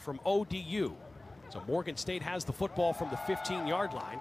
from ODU. So Morgan State has the football from the 15-yard line.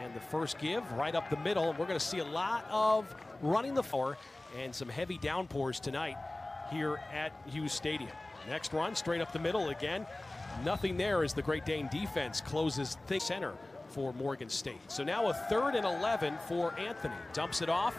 And the first give right up the middle. We're going to see a lot of running the floor and some heavy downpours tonight here at Hughes Stadium. Next run, straight up the middle again. Nothing there as the Great Dane defense closes thick center for Morgan State. So now a third and 11 for Anthony. Dumps it off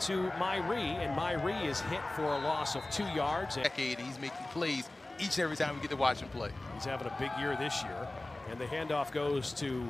to Myrie, and Myrie is hit for a loss of two yards. Decade, he's making plays each and every time we get to watch him play. He's having a big year this year. And the handoff goes to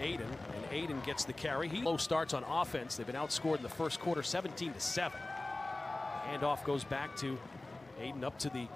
Aden, and Aden gets the carry. He low starts on offense. They've been outscored in the first quarter 17 to 7. Handoff goes back to Aden up to the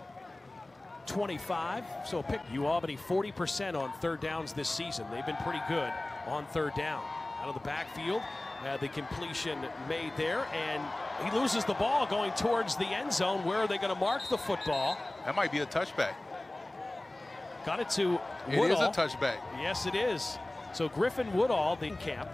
25. So pick UAlbany 40% on third downs this season. They've been pretty good on third down. Out of the backfield, uh, the completion made there, and he loses the ball going towards the end zone. Where are they going to mark the football? That might be a touchback. Got it to Woodell. It is a touchback. Yes, it is. So Griffin Woodell, the camp,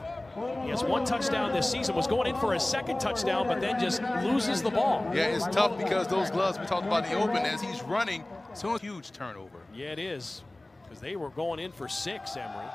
he has one touchdown this season, was going in for a second touchdown, but then just loses the ball. Yeah, it's tough because those gloves we talked about in the open, as he's running, so a huge turnover. Yeah, it is, because they were going in for six, Emory.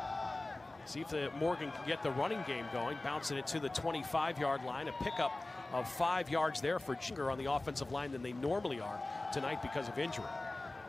See if the Morgan can get the running game going, bouncing it to the 25-yard line, a pickup of five yards there for Jinger on the offensive line than they normally are tonight because of injury.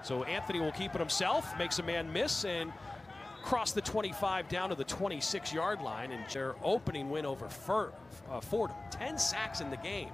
So Anthony will keep it himself, makes a man miss, and cross the 25 down to the 26-yard line, and their opening win over Fur, uh, Fordham. 10 sacks in the game.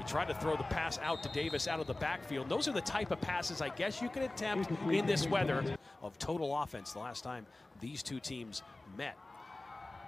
They tried to throw the pass out to Davis out of the backfield. Those are the type of passes I guess you can attempt in this weather of total offense the last time these two teams met.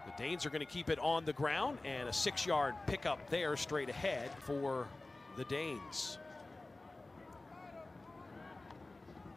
The Danes are going to keep it on the ground and a six-yard pickup there straight ahead for the Danes.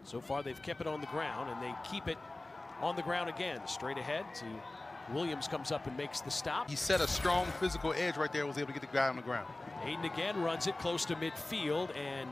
So far they've kept it on the ground and they keep it on the ground again. Straight ahead to Williams comes up and makes the stop. He set a strong physical edge right there, was able to get the guy on the ground. Aden again runs it close to midfield and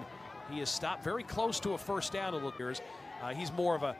he is stopped very close to a first down a little years. Uh, he's more of a,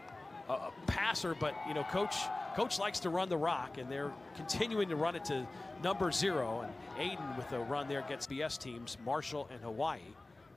a, passer, but you know, coach coach likes to run the rock, and they're continuing to run it to number zero. And Aden with a run there gets BS teams, Marshall and Hawaii.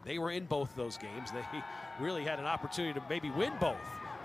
They were in both those games. They really had an opportunity to maybe win both.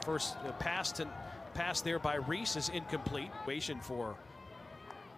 First uh, pass to pass there by Reese is incomplete. Waiting for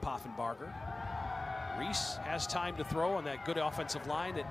Poffenbarger. Reese has time to throw on that good offensive line that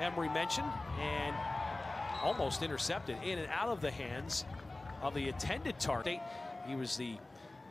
Emory mentioned, and almost intercepted in and out of the hands of the intended target. He was the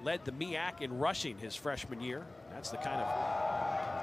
led the MEAC in rushing his freshman year. That's the kind of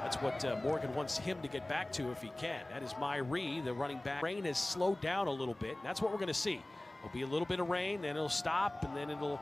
that's what uh, Morgan wants him to get back to if he can. That is Myrie, the running back. Rain has slowed down a little bit. That's what we're going to see. There'll be a little bit of rain, then it'll stop, and then it'll,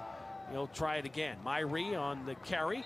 you know, try it again. Myrie on the carry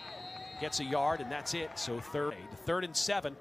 gets a yard, and that's it. So third, third and seven.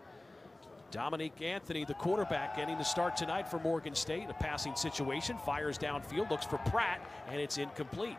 Dominique Anthony, the quarterback, getting the start tonight for Morgan State. A passing situation, fires downfield, looks for Pratt, and it's incomplete.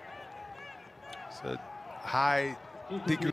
So high. Mhm. The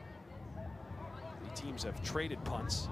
teams have traded punts.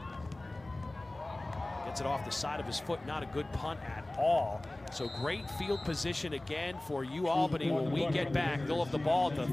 Gets it off the side of his foot, not a good punt at all. So great field position again for you, Albany. when we get back. They'll have the ball at the,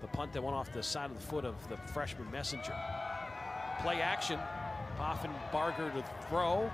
the punt that went off the side of the foot of the freshman messenger. Play action, Poffenbarger to throw,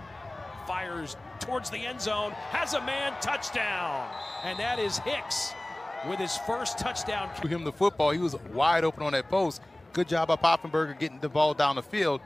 fires towards the end zone, has a man, touchdown. And that is Hicks with his first touchdown. Give him the football, he was wide open on that post. Good job by Poffenbarger getting the ball down the field.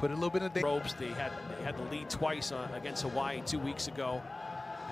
Put a little bit of the ropes. They had they had the lead twice uh, against Hawaii two weeks ago.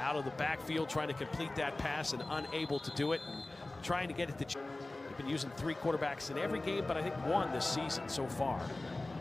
Out of the backfield, trying to complete that pass and unable to do it. And trying to get it to. They've been using three quarterbacks in every game, but I think one this season so far.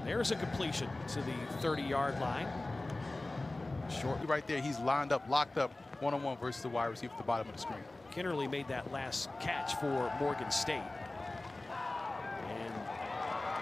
There's a completion to the 30-yard line. Short right there. He's lined up, locked up, one-on-one -on -one versus the wide receiver at the bottom of the screen. Kinnerly made that last catch for Morgan State.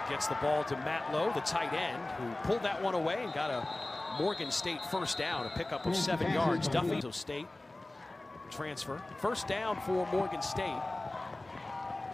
Gets the ball to Matt Lowe, the tight end, who pulled that one away and got a Morgan State first down, a pickup of seven yards. Duffy, so State transfer. First down for Morgan State.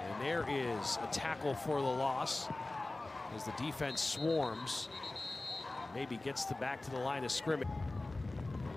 And there is a tackle for the loss as the defense swarms. Maybe gets the back to the line of scrimmage.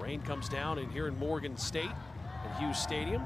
Rain comes down and here in Morgan State at Hughes Stadium.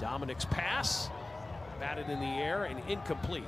Dominic's pass, batted in the air and incomplete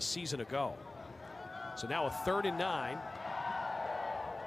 a season ago. So now a third and nine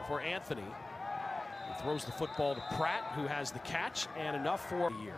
for Anthony. He throws the football to Pratt, who has the catch and enough for the year.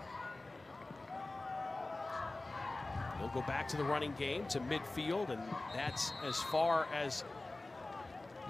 He'll go back to the running game to midfield, and that's as far as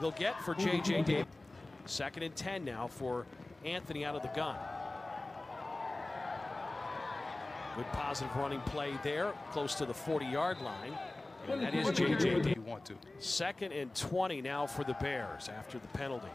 they'll get for J.J. Davis. Second and 10 now for Anthony out of the gun. Good positive running play there, close to the 40-yard line. And that is J.J. You want to. Second and 20 now for the Bears after the penalty.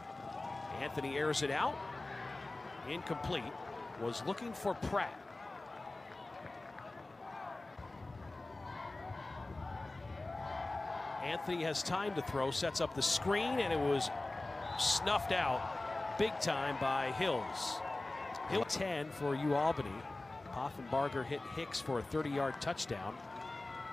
Anthony airs it out. Incomplete. Was looking for Pratt. Anthony has time to throw, sets up the screen, and it was snuffed out big time by Hills. Hill 10 for U Albany. Poffenbarger hit Hicks for a 30-yard touchdown.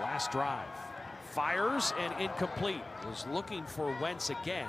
Last drive. Fires and incomplete. Was looking for Wentz again.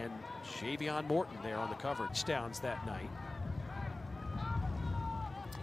And Shavion Morton there on the coverage downs that night.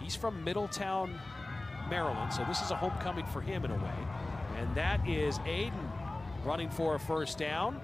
He's from Middletown, Maryland, so this is a homecoming for him in a way. And that is Aden running for a first down.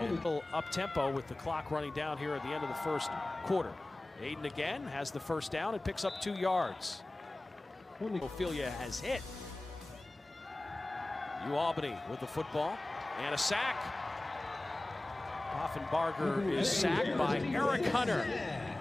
And a little up tempo with the clock running down here at the end of the first quarter. Aden again has the first down and picks up two yards. Ophelia has hit. U Albany with the football and a sack. Poffenbarger is sacked by Eric Hunter.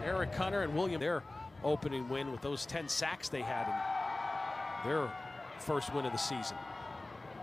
Eric Hunter and William, their opening win with those 10 sacks they had in their first win of the season.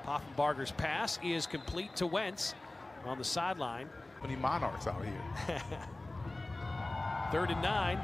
Poffenbarger's pass is complete to Wentz on the sideline. Many Monarchs out here. Third and nine.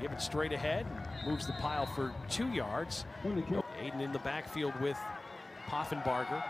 Give it straight ahead. Moves the pile for two yards. Aden in the backfield with Poffenbarger.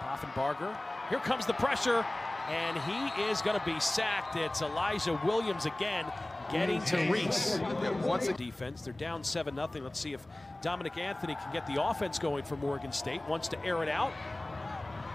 Poffenbarger. Here comes the pressure, and he is going to be sacked. It's Elijah Williams again getting to mm-hmm. Reese. Once again, defense, they're down 7 0. Let's see if Dominic Anthony can get the offense going for Morgan State. Wants to air it out.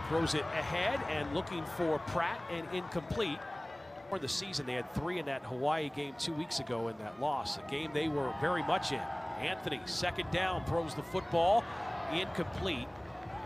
Throws it ahead and looking for Pratt and incomplete. For the season, they had three in that Hawaii game two weeks ago in that loss, a game they were very much in. Anthony, second down, throws the football incomplete,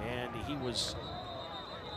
and he was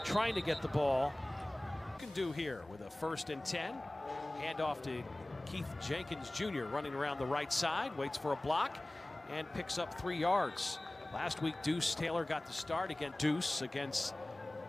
trying to get the ball. Can do here with a first and 10. Hand off to Keith Jenkins Jr. running around the right side, waits for a block, and picks up three yards. Last week, Deuce Taylor got the start against Deuce against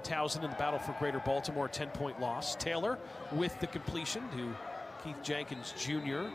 Towson in the battle for Greater Baltimore, 10-point loss. Taylor with the completion to Keith Jenkins Jr.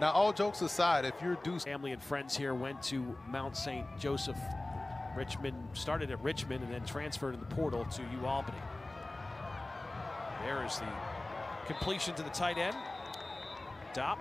Now, all jokes aside, if you're Deuce, Family and friends here went to Mount St. Joseph. Richmond started at Richmond and then transferred in the portal to UAlbany. There is the completion to the tight end. Dop,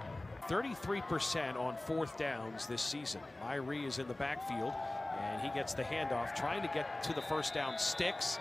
33% on fourth downs this season. Myrie is in the backfield, and he gets the handoff, trying to get to the first down sticks,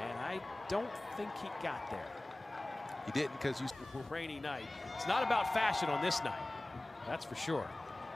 and I don't think he got there. he didn't because you. Rainy night. It's not about fashion on this night, that's for sure.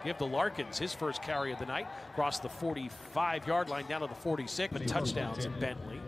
Give the Larkins his first carry of the night, across the 45-yard line down to the 46, but touchdowns in Bentley.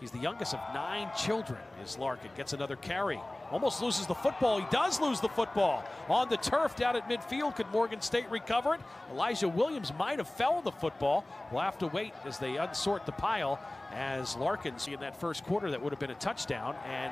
He's the youngest of nine children, is Larkin. Gets another carry. Almost loses the football. He does lose the football. On the turf down at midfield. Could Morgan State recover it? Elijah Williams might have fell the football. We'll have to wait as they unsort the pile as Larkins in that first quarter that would have been a touchdown. And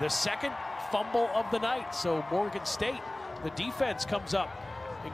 the second fumble of the night. So Morgan State, the defense comes up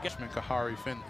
gets Kahari Finley.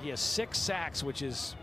he has six sacks, which is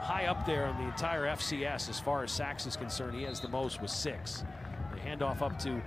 high up there in the entire FCS as far as sacks is concerned. He has the most with six. The handoff up to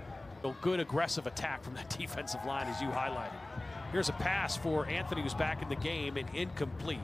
a good aggressive attack from that defensive line, as you highlighted. Here's a pass for Anthony, who's back in the game, and incomplete.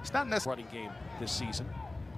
It's not necessarily. Running game this season.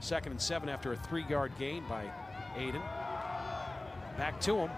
Second and seven after a three-yard gain by Aden. Back to him.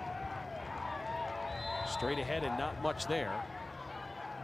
Straight ahead and not much there.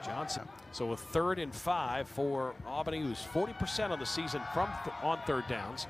Johnson. So a third and five for Albany, who's 40% on the season from th on third downs,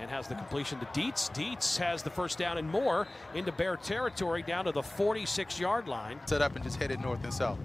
and has the completion to Dietz. Dietz has the first down and more into Bear territory down to the 46-yard line. Set up and just headed north and south.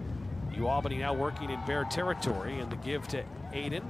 U Albany now working in Bear territory, and the give to Aden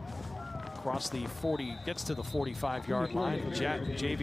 across the 40, gets to the 45-yard line. Ja JV.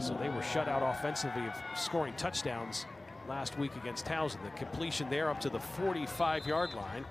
So they were shut out offensively of scoring touchdowns last week against Towson. The completion there up to the 45-yard line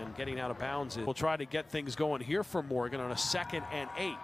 and getting out of bounds. We'll try to get things going here for Morgan on a second and eight.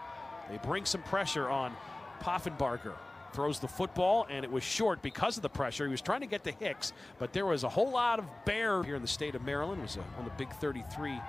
They bring some pressure on Poffenbarger. throws the football, and it was short because of the pressure. He was trying to get to Hicks, but there was a whole lot of bear here in the state of Maryland. Was uh, on the Big 33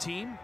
team.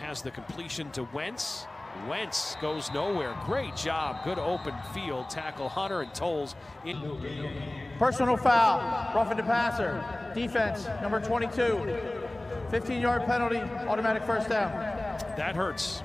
Has the completion to Wentz. Wentz goes nowhere. Great job. Good open field. Tackle Hunter and Tolles. In. Personal foul. Roughing the passer. Defense, number 22. 15 yard penalty. Automatic first down. That hurts.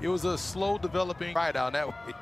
It was a slow developing ride down that way.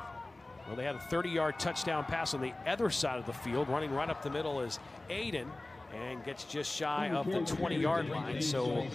Well, they had a 30 yard touchdown pass on the other side of the field. Running right up the middle is Aden and gets just shy of the 20 yard line. So,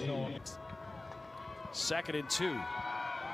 second and two.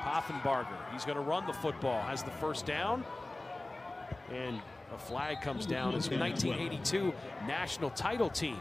Poffenbarger. He's going to run the football. Has the first down. And a flag comes down. His 1982 national title team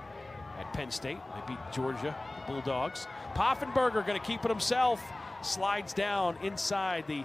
at Penn State. They beat Georgia, the Bulldogs. Poffenbarger going to keep it himself. Slides down inside the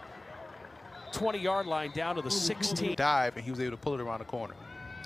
20 yard line down to the 16. Dive, and he was able to pull it around the corner.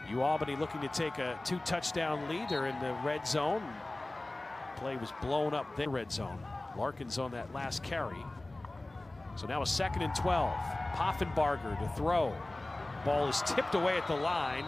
UAlbany looking to take a two touchdown lead. They're in the red zone. Play was blown up the red zone. Larkins on that last carry. So now a second and 12. Poffenbarger to throw. Ball is tipped away at the line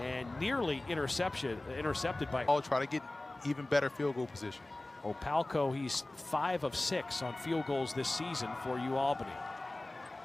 and nearly interception, intercepted by. All try to get even better field goal position. Opalco, he's five of six on field goals this season for UAlbany.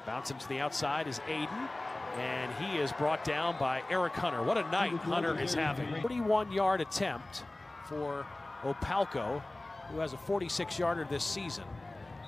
Bouncing to the outside is Aden, and he is brought down by Eric Hunter. What a night Hunter is having. 41 yard attempt for Opalco, who has a 46 yarder this season.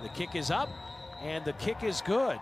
The kick is up, and the kick is good.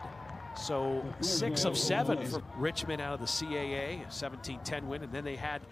So six of seven for Richmond out of the CAA, 17-10 win, and then they had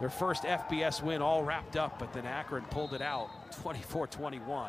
their first FBS win all wrapped up, but then Akron pulled it out 24-21.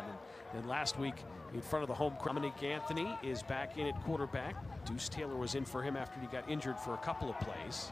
And then last week in front of the home crowd, Dominic Anthony is back in at quarterback. Deuce Taylor was in for him after he got injured for a couple of plays.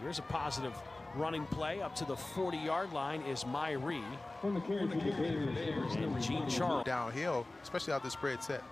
Here's a positive running play up to the 40-yard line is Myrie. And Gene Charles. Downhill, especially out the spread set.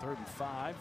Third and five.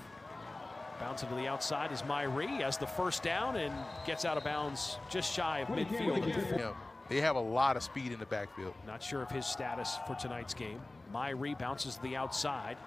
Bouncing to the outside is Myrie as the first down and gets out of bounds just shy of midfield. You know, they have a lot of speed in the backfield. Not sure of his status for tonight's game. Myrie bounces to the outside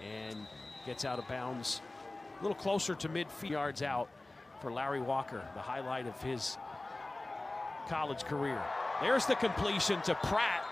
and gets out of bounds a little closer to midfield yards out for Larry Walker, the highlight of his college career. There's the completion to Pratt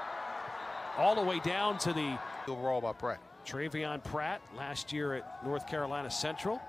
all the way down to the Overall by Pratt. Travion Pratt last year at North Carolina Central.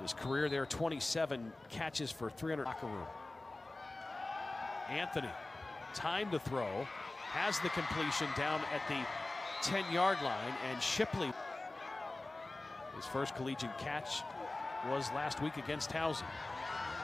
His career there, 27 catches for 300 locker room. Anthony, time to throw, has the completion down at the 10-yard line, and Shipley, his first collegiate catch was last week against Towson.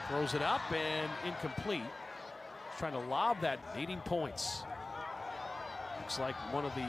Throws it up and incomplete. Trying to lob that, needing points. Looks like one of the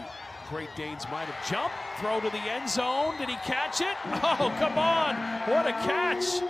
Great Danes might have jumped. Throw to the end zone. Did he catch it? Oh, come on. What a catch.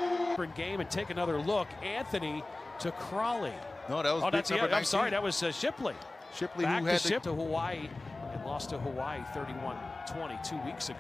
Game and take another look. Anthony to Crawley. No, that was Oh, that's number I'm sorry. That was uh, Shipley. Shipley Back who to had the, Ship to Hawaii and lost to Hawaii 31-20 two weeks ago.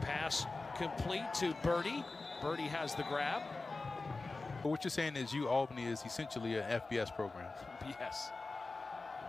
Pass complete to Birdie. Birdie has the grab. But what you're saying is you Albany is essentially an FBS program. Yes.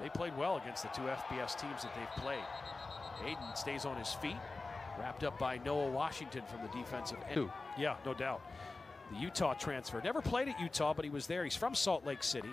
They played well against the two FBS teams that they've played. Aiden stays on his feet, wrapped up by Noah Washington from the defensive end. Who? Yeah, no doubt. The Utah transfer. Never played at Utah, but he was there. He's from Salt Lake City.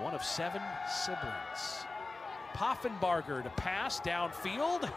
One of seven siblings. Poffenbarger to pass downfield,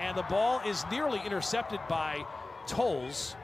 and the ball is nearly intercepted by Tolles.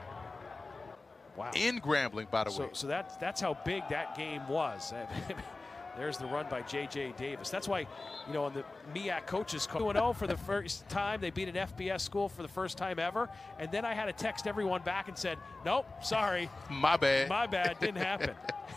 Wow. In Grambling, by the So, way. so that, that's how big that game was. There's the run by J.J. Davis. That's why, you know, on the MEAC coaches call 2-0 for the first time. They beat an FBS school for the first time ever. And then I had to text everyone back and said, nope, sorry, My bad. my bad, didn't happen.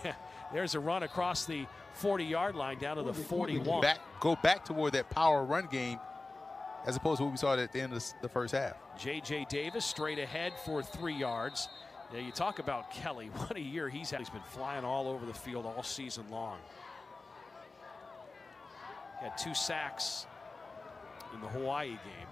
There's a run across the 40-yard line down to the 41. back, go back toward that power run game as opposed to what we saw at the end of the first half. J.J. Davis straight ahead for three yards. Yeah, you talk about Kelly. What a year he's had. He's been flying all over the field all season long. He had two sacks in the Hawaii game.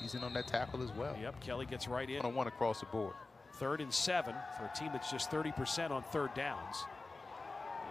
He's in on that tackle as well. Yep, Kelly gets right in. One on one across the board. Third and seven for a team that's just 30% on third downs.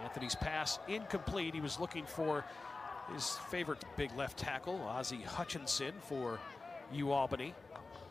Anthony's pass incomplete. He was looking for his favorite big left tackle, Ozzie Hutchinson for UAlbany.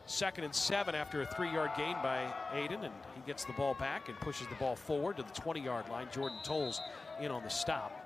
second and seven after a three-yard gain by Aden, and he gets the ball back and pushes the ball forward to the 20-yard line. Jordan Tolles in on the stop.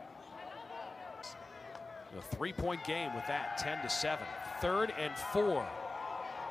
A three-point game with that, 10 to 7. Third and four.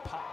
Pop.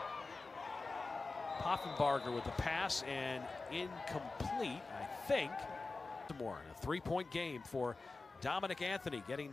Poffenbarger with the pass and incomplete, I think. More a three-point game for Dominic Anthony getting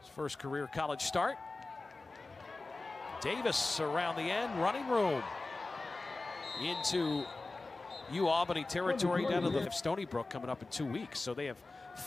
his first career college start. Davis around the end, running room into U Albany territory down to the Stony Brook coming up in two weeks. So they have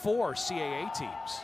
four CAA teams.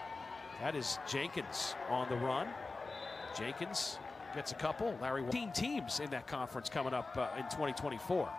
That is Jenkins on the run. Jenkins gets a couple. Larry, 15 teams in that conference coming up uh, in 2024.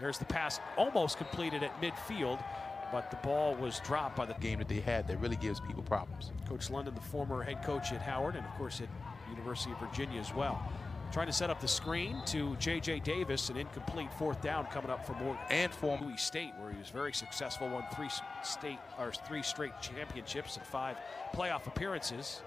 There's the pass almost completed at midfield, but the ball was dropped by the game that they had that really gives people problems. Coach London, the former head coach at Howard, and of course at University of Virginia as well. Trying to set up the screen to J.J. Davis, an incomplete fourth down coming up for Morgan. And for Louis State, where he was very successful, won three state or three straight championships and five playoff appearances.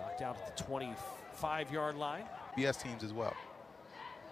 Knocked out at the 25-yard line. BS teams as well.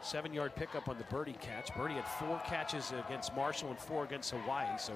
Seven-yard pickup on the Birdie catch. Birdie had four catches against Marshall and four against Hawaii, so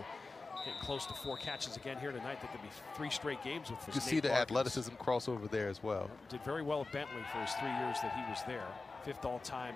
getting close to four catches again here tonight. That could be three straight games with. You can see the Larkins. athleticism crossover there as well. Did very well at Bentley for his three years that he was there. Fifth all-time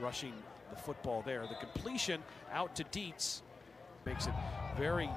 rushing the football there. The completion out to Dietz makes it very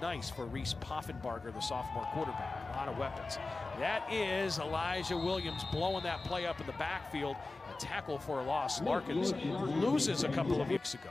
nice for Reese Poffenbarger, the sophomore quarterback. A lot of weapons. That is Elijah Williams blowing that play up in the backfield. A tackle for a loss. Larkins loses a couple of weeks ago.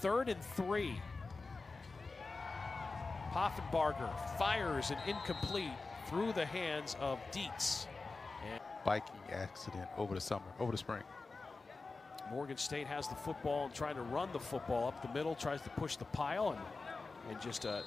Third and three. Poffenbarger fires an incomplete through the hands of Dietz. And Biking accident over the summer, over the spring. Morgan State has the football and trying to run the football up the middle, tries to push the pile and, and just a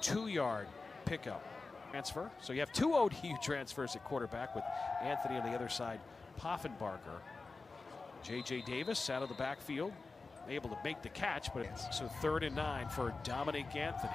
two-yard pickup transfer. So you have two ODU transfers at quarterback with Anthony on the other side, Poffenbarger. J.J. Davis out of the backfield, able to make the catch, but it's so third and nine for Dominic Anthony.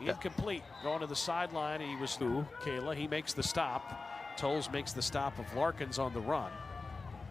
Incomplete. Going to the sideline. He was through. Kayla. He makes the stop. Tolles makes the stop of Larkins on the run.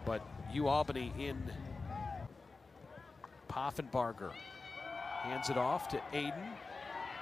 But U Albany in Poffenbarger. Hands it off to Aden.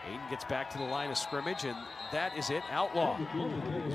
Aden gets back to the line of scrimmage, and that is it. Outlaw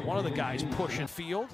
one of the guys pushing field.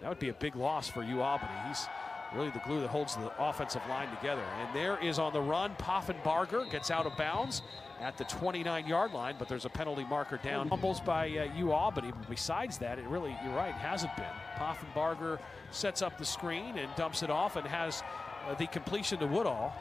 That would be a big loss for U Albany. He's really the glue that holds the offensive line together. And there is on the run, Poffenbarger gets out of bounds at the 29-yard line, but there's a penalty marker down. Fumbles by uh, U Albany. Besides that, it really, you're right, hasn't been. Poffenbarger sets up the screen and dumps it off and has uh, the completion to Woodell.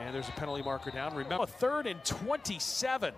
And there's a penalty marker down. Remember, third and 27.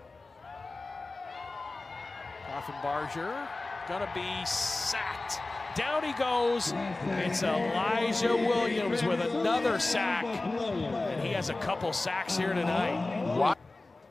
Poffenbarger gonna be sacked. Down he goes. It's Elijah Williams with another sack. And he has a couple sacks here tonight. What?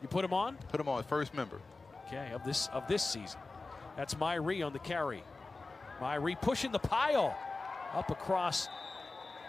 You put him on? Put him on first member. Okay, of this of this season. That's Myrie on the carry. Myrie pushing the pile up across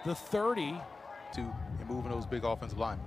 the 30. To moving those big offensive linemen.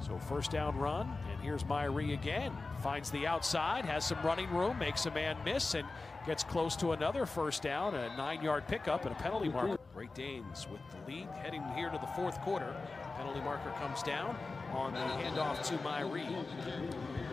So first down run, and here's Myrie again. Finds the outside, has some running room, makes a man miss, and gets close to another first down, a nine-yard pickup and a penalty marker. Great Danes with the lead heading here to the fourth quarter. Penalty marker comes down on the handoff to Myrie.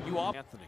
You off Anthony.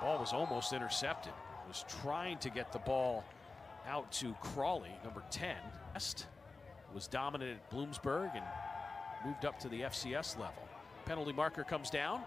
Ball was almost intercepted. Was trying to get the ball out to Crawley, number 10. West was dominant at Bloomsburg and moved up to the FCS level. Penalty marker comes down.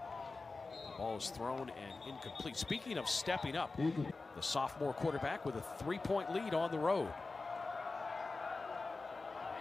The ball is thrown and incomplete. Speaking of stepping up, the sophomore quarterback with a three-point lead on the road.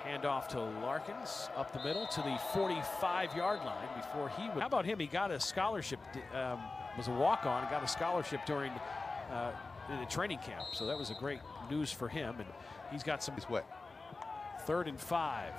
Handoff to Larkins up the middle to the 45-yard line before he would. How about him? He got a scholarship, um, was a walk-on, got a scholarship during uh, in the training camp. So that was a great news for him. And he's got some. He's wet. Third and five.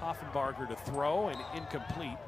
Poffenbarger to throw and incomplete.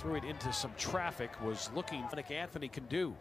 Threw it into some traffic. Was looking Nick Anthony can do.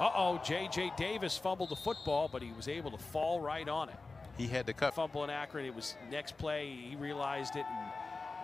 Uh-oh, J.J. Davis fumbled the football, but he was able to fall right on it. He had to cut. Fumble in Akron. It was next play. He realized it, and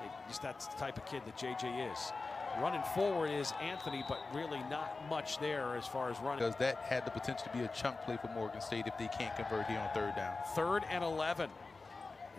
it, just that's the type of kid that J.J. is. Running forward is Anthony, but really not much there as far as running. Because that had the potential to be a chunk play for Morgan State if they can't convert here on third down. Third and 11.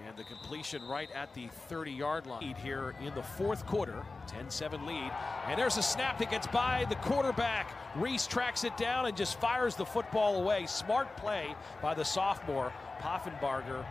And the completion right at the 30-yard line here in the fourth quarter. 10-7 lead. And there's a snap that gets by the quarterback. Reese tracks it down and just fires the football away. Smart play by the sophomore, Poffenbarger.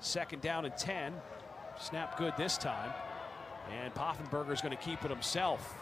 Second down and 10. Snap good this time. And Poffenbarger's going to keep it himself.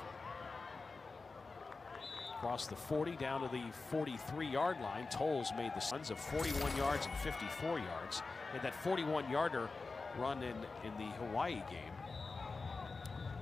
Across the 40 down to the 43 yard line. Tolles made the Suns of 41 yards and 54 yards. Had that 41 yarder run in, in the Hawaii game.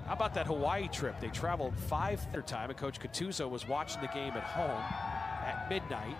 How about that Hawaii trip? They traveled five their time, and Coach Gattuso was watching the game at home at midnight.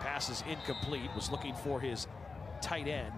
Passes incomplete, was looking for his tight end,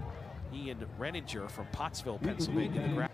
Ian Renninger from Pottsville, Pennsylvania.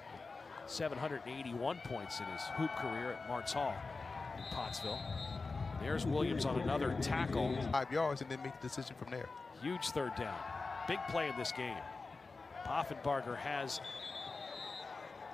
781 points in his hoop career at Martz Hall in Pottsville. There's Williams on another tackle. Five yards and then make the decision from there. Huge third down. Big play in this game. Poffenbarger has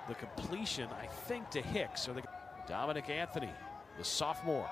the completion, I think, to Hicks. Or the Dominic Anthony, the sophomore,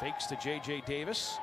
fakes to J.J. Davis.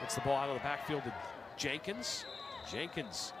Gets the ball out of the backfield to Jenkins. Jenkins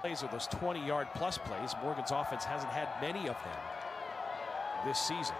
plays are those 20-yard plus plays. Morgan's offense hasn't had many of them this season.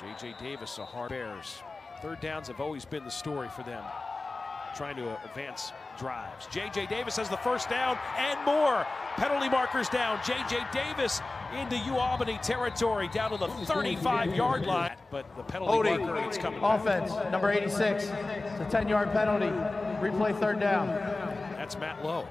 J.J. Davis, a hard Bears. Third downs have always been the story for them, trying to advance drives. J.J. Davis has the first down and more. Penalty markers down. J.J. Davis into UAlbany territory, down to the 35-yard line. But the penalty Odie. marker, it's coming. Offense, number 86. It's a 10-yard penalty. Replay third down. That's Matt Lowe.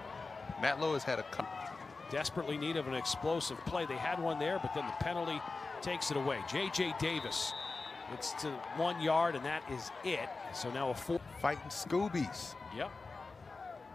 Matt Lowe has had a couple. Desperately need of an explosive play. They had one there, but then the penalty takes it away. J.J. Davis. It's to one yard, and that is it. So now a four. Fighting Scoobies. Yep.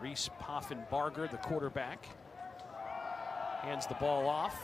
Reese Poffenbarger, the quarterback, hands the ball off.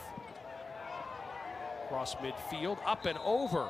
Cross midfield, up and over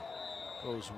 goes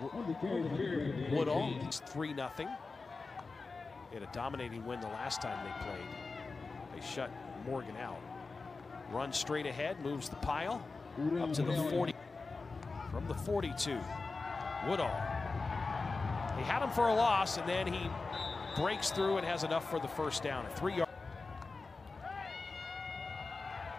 Woodell. It's 3 0. They had a dominating win the last time they played. They shut Morgan out. Run straight ahead, moves the pile up to the 40. From the 42, Woodell. He had him for a loss, and then he breaks through and has enough for the first down. A three yard.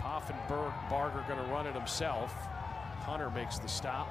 Poffenberg, Barger going to run it himself. Hunter makes the stop.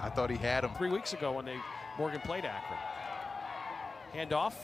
I thought he had him. Three weeks ago when they Morgan played Akron. Handoff,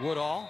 Woodell.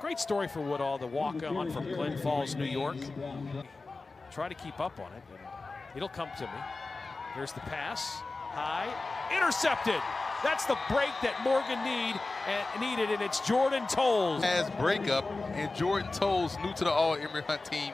Great story for Woodell, the walk on from Glens Falls, New York. Try to keep up on it. It'll come to me. Here's the pass, high, intercepted. That's the break that Morgan need and needed, and it's Jordan Tolles. Has breakup, and Jordan Tolles, new to the All Emory Hunt team,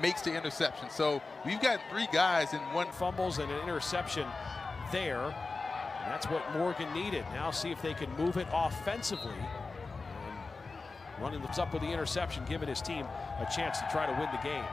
makes the interception. So we've got three guys in one. fumbles and an interception there. And that's what Morgan needed. Now see if they can move it offensively. And running this up with the interception, giving his team a chance to try to win the game.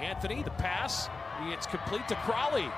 Anthony, the pass, it's complete to Crowley.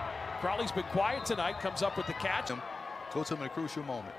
Crowley's been quiet tonight, comes up with the catch. Go to him in a crucial moment.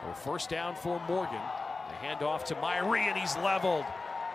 So first down for Morgan. The handoff to Myrie, and he's leveled.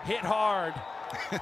Hit hard.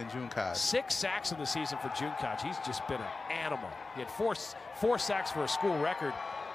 And June Kai. Six sacks in the season for June Koch. He's just been an animal. He had four, four sacks for a school record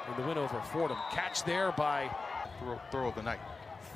in the win over Fordham. Catch there by Throw, throw of the night.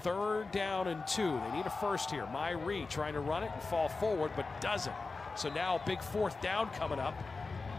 third down and two. They need a first here. Myrie trying to run it and fall forward, but doesn't. So now big fourth down coming up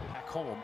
back home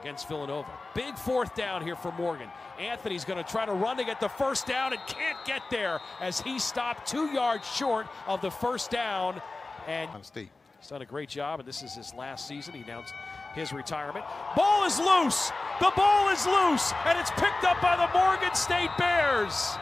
against Villanova. Big fourth down here for Morgan. Anthony's going to try to run to get the first down and can't get there as he stopped two yards short of the first down. And State. He's done a great job, and this is his last season. He announced his retirement. Ball is loose. The ball is loose, and it's picked up by the Morgan State Bears.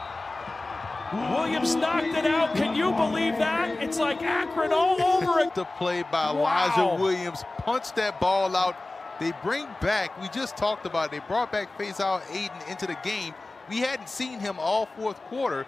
Williams knocked it out. Can you believe that? It's like Akron all over it. The play by Wow. Elijah Williams. Punched that ball out. They bring back, we just talked about it, they brought back Faysal Aden into the game. We hadn't seen him all fourth quarter.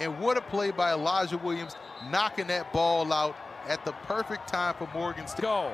And what a play by Elijah Williams, knocking that ball out at the perfect time for Morgan State. Go.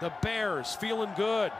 The Bears feeling good.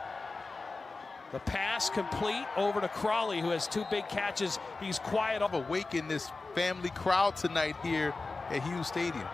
The pass complete over to Crawley, who has two big catches. He's quiet. of awaken this family crowd tonight here at Hughes Stadium.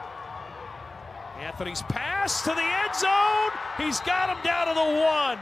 Anthony's pass to the end zone. He's got him down to the one.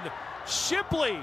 Shipley.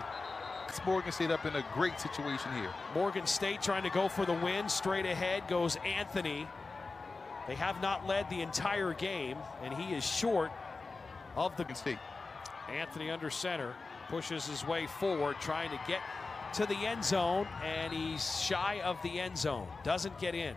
It's Morgan State up in a great situation here. Morgan State trying to go for the win. Straight ahead goes Anthony. They have not led the entire game, and he is short of the State. Anthony under center pushes his way forward, trying to get to the end zone, and he's shy of the end zone. Doesn't get in.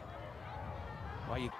Well, you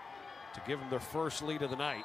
to give them their first lead of the night.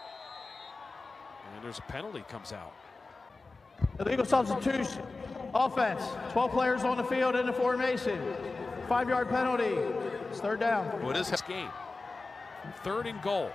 And there's a penalty comes out. Illegal substitution. Offense. 12 players on the field in the formation. Five yard penalty. It's third down. What is this This game. Third and goal.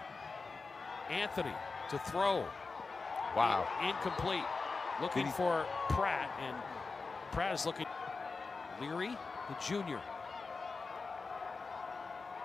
Anthony to throw. wow. Incomplete. Looking Did for Pratt, and Pratt is looking. Leary, the junior.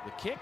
The kick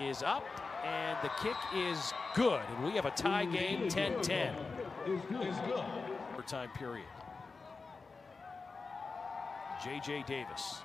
is up, and the kick is good. And we have a tie game 10 10. Overtime period. J.J. Davis.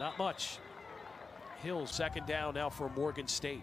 Not much. Hill second down now for Morgan State.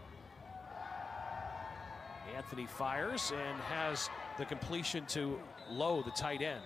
Anthony fires and has the completion to Low, the tight end.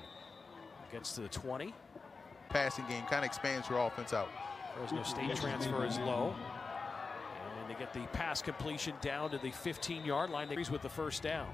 Gets to the 20. Passing game kind of expands your offense out. Fresno State transfer is low. And they get the pass completion down to the 15 yard line. They agrees with the first down.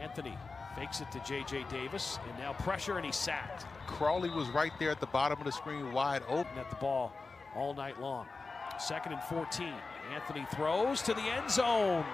Anthony fakes it to J.J. Davis and now pressure and he's sacked. Crawley was right there at the bottom of the screen, wide open. At the ball all night long. Second and 14. Anthony throws to the end zone.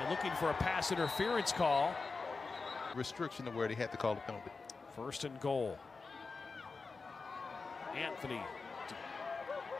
And looking for a pass interference call. Restriction to where they had to call the penalty. First and goal. Anthony to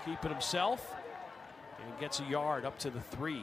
keep it himself and gets a yard up to the three.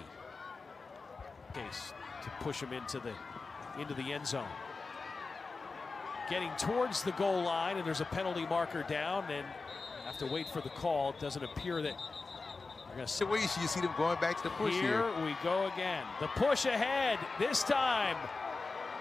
Case to push him into the into the end zone. Getting towards the goal line, and there's a penalty marker down, and have to wait for the call. It doesn't appear that they're going to you see them going back to the push here here. we go again. The push ahead. This time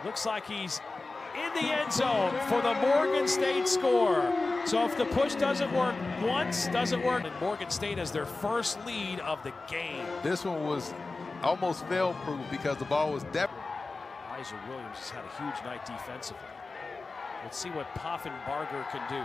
looks like he's in the end zone for the Morgan State score. So if the push doesn't work once, doesn't work, and Morgan State has their first lead of the game. This one was almost fail-proof because the ball was depth. Isaac Williams has had a huge night defensively. Let's see what Poffenbarger can do.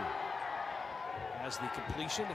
Has the completion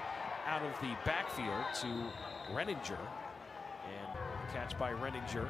out of the backfield to Renninger. And catch by Renninger.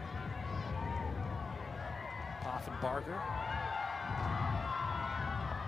Poffenbarger.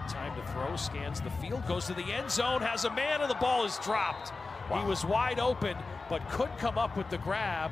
Time to throw, scans the field, goes to the end zone, has a man, and the ball is dropped. He was wide open, but could come up with the grab,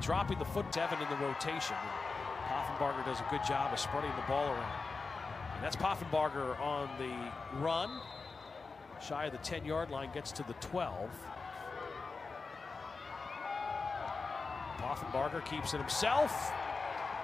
dropping the foot Devin in the rotation. Poffenbarger does a good job of spreading the ball around. And that's Poffenbarger on the run. Shy of the 10 yard line, gets to the 12. Poffenbarger keeps it himself.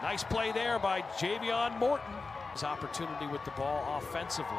Nice play there by Javion Morton. His opportunity with the ball offensively.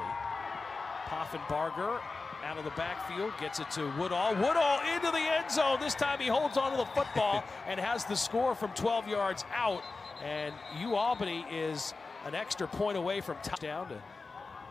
Poffenbarger out of the backfield, gets it to Woodell. Woodell into the end zone. This time he holds onto the football and has the score from 12 yards out. And U Albany is an extra point away from touchdown to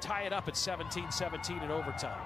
tie it up at 17-17 in overtime.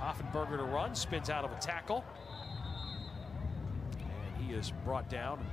Poffenbarger to run, spins out of a tackle. And he is brought down.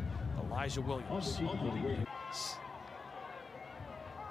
Elijah Williams.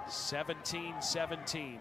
17-17.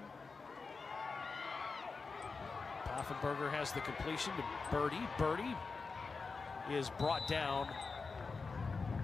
Poffenbarger has the completion to Birdie. Birdie is brought down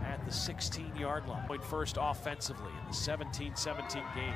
at the 16-yard line. Point first offensively in the 17-17 game.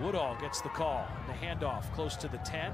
Woodell gets the call. The handoff close to the 10.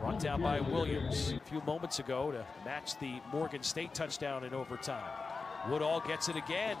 Brought down by Williams a few moments ago to match the Morgan State touchdown in overtime. Woodell gets it again.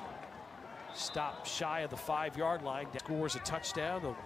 Stop shy of the five-yard line. Scores a touchdown. They'll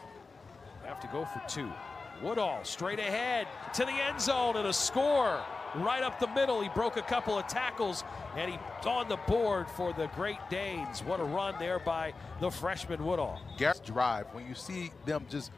have to go for two. Woodell straight ahead to the end zone and a score right up the middle. He broke a couple of tackles and he's on the board for the Great Danes. What a run there by the freshman Woodell. Garrett's drive, when you see them just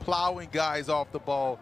plowing guys off the ball,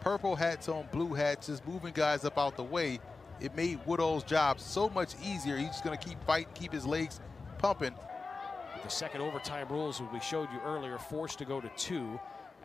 purple hats on blue hats, just moving guys up out the way, it made Woodell's job so much easier. He's just going to keep fighting, keep his legs pumping. The second overtime rules we showed you earlier, forced to go to two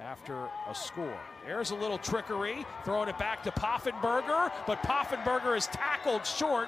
after a score. There's a little trickery, throwing it back to Poffenbarger, but Poffenbarger is tackled short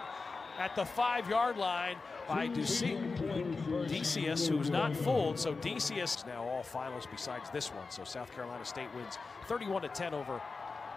at the five-yard line by Decius, who's not fooled. So Decius now all finals besides this one. So South Carolina State wins 31 to 10 over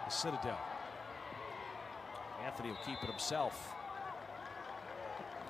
the Citadel. Anthony will keep it himself.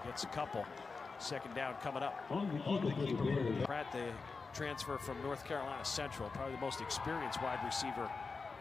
Gets a couple. Second down coming up. Pratt, the transfer from North Carolina Central, probably the most experienced wide receiver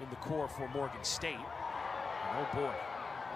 in the corps for Morgan State. And oh boy,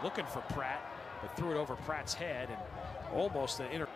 looking for Pratt, but threw it over Pratt's head and almost an inter.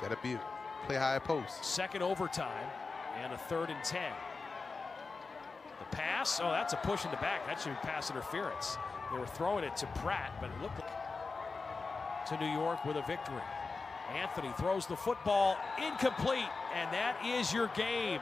Gotta be play high post. Second overtime and a third and 10. The pass, oh, that's a push in the back. That should be pass interference. They were throwing it to Pratt, but it looked like to New York with a victory. Anthony throws the football incomplete, and that is your game.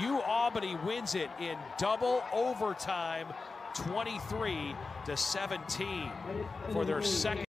U Albany wins it in double overtime, 23 to 17 for their second.